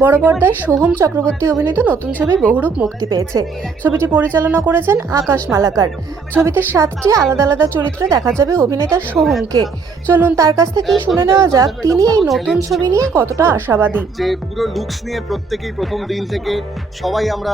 বড় পর্দায় সোহম চক্রবর্তী অভিনীত নতুন ছবি বহুরূপ মুক্তি পেয়েছে। ছবিটি পরিচালনা করেছেন আকাশ মালাকার। ছবিতে সাতটি আলাদা আলাদা চরিত্রে দেখা যাবে অভিনেতা সোহমকে। চলুন তার কাছ থেকেই শুনে নেওয়া যাক, তিনি এই নতুন ছবি নিয়ে কতটা আশাবাদী। যে পুরো লুকস নিয়ে প্রত্যেকেই প্রথম দিন থেকে সবাই আমরা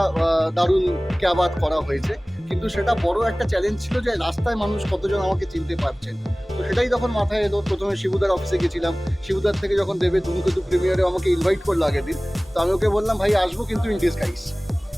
দারুণ ক্যাবাদ করা হয়েছে। কিন্তু সেটা বড় একটা চ্যালেঞ্জ ছিল যে রাস্তায় মানুষ কতজন আমাকে চিনতে পারছেন। তো সেটাই তখন মাথায় এলো। প্রথমে শিবুদার অফিসে গেছিলাম। শিবুদার থেকে যখন দেবে ধূমকেতু প্রিমিয়ারে আমাকে ইনভাইট করল আগের দিন। তো আমি ওকে বললাম, ভাই, আসব কিন্তু ইন ডিসগাইজ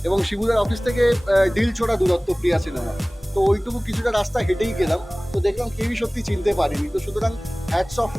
এবং শিবুদার অফিস থেকে ডিল ছোড়া দূরত্ব, প্রিয়া সিনেমা। তো ওইটুকু কিছুটা রাস্তা হেঁটেই গেলাম। তো দেখলাম কেউই সত্যি চিনতে পারিনি। তো সুতরাং হ্যাটস অফ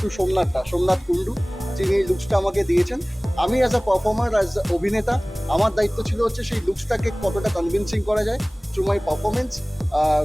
টু সোমনাথটা, সোমনাথ কুণ্ডু, যিনি এই লুকসটা আমাকে দিয়েছেন। আমি অ্যাজ আ পারফর্মার অ্যাজ অভিনেতা, আমার দায়িত্ব ছিল হচ্ছে সেই লুকসটাকে কতটা কনভিন্সিং করা যায় through my performance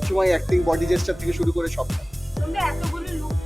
through my acting body gesture থেকে শুরু করে সবটা। এতগুলো লোককে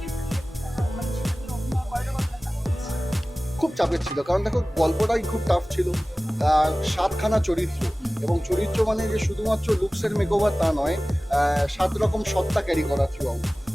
খুব চাপের ছিল। কারণ দেখো, গল্পটাই খুব টাফ ছিল। সাতখানা চরিত্র। এবং চরিত্র মানে যে শুধুমাত্র লুকসের মেকওভার তা নয় সাত রকম সত্তা ক্যারি করা থ্রু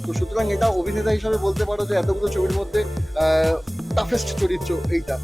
তো সুতরাং এটা অভিনেতা হিসাবে বলতে পারো যে এতগুলো ছবির মধ্যে টাফেস্ট চরিত্র এইটা।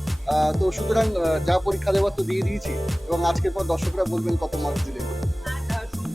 তো সুতরাং যা পরীক্ষা দেওয়ার তো দিয়ে দিয়েছি। এবং আজকের পর দর্শকরা বলবেন কত মার্কস দিলেন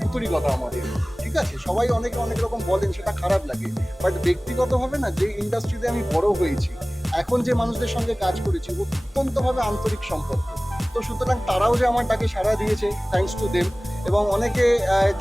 পুতুরি কথা আমাদের। ঠিক আছে? সবাই অনেকে অনেক রকম বলেন, সেটা খারাপ লাগে। বাট ব্যক্তিগতভাবে না, যে ইন্ডাস্ট্রিতে আমি বড় হয়েছি এখন যে মানুষদের সঙ্গে কাজ করেছি, অত্যন্তভাবে আন্তরিক সম্পর্ক। তো সুতরাং তারাও যে আমার ডাকে সাড়া দিয়েছে থ্যাঙ্কস টু দেম এবং অনেকে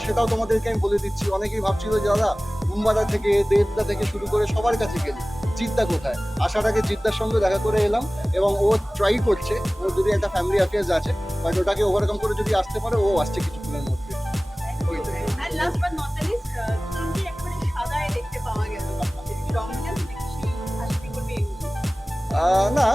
সেটাও তোমাদেরকে আমি বলে দিচ্ছি, অনেকেই ভাবছিল দাদা মুম্বাদা থেকে, দেবদা থেকে শুরু করে সবার কাছে গেলি, জিদ্দা কোথায়? আসার আগে জিদ্দার সঙ্গে দেখা করে এলাম, এবং ও ট্রাই করছে ওর যদি একটা ফ্যামিলি অ্যাফেয়ার্স আছে বাট ওটাকে ওভারকাম করে যদি আসতে পারে, ও আসছে কিছুক্ষণের মধ্যে। না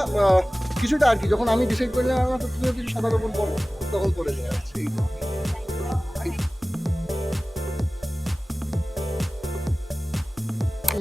কিছুটা আর কি যখন আমি ডিসাইড করলাম আমার তুমিও কিছু সাদা রোপণ করো তখন করে দেওয়া আছে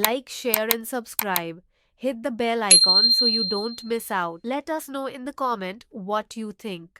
Like, share, and subscribe. Hit the bell icon so you don't miss out. Let us know in the comment what you think.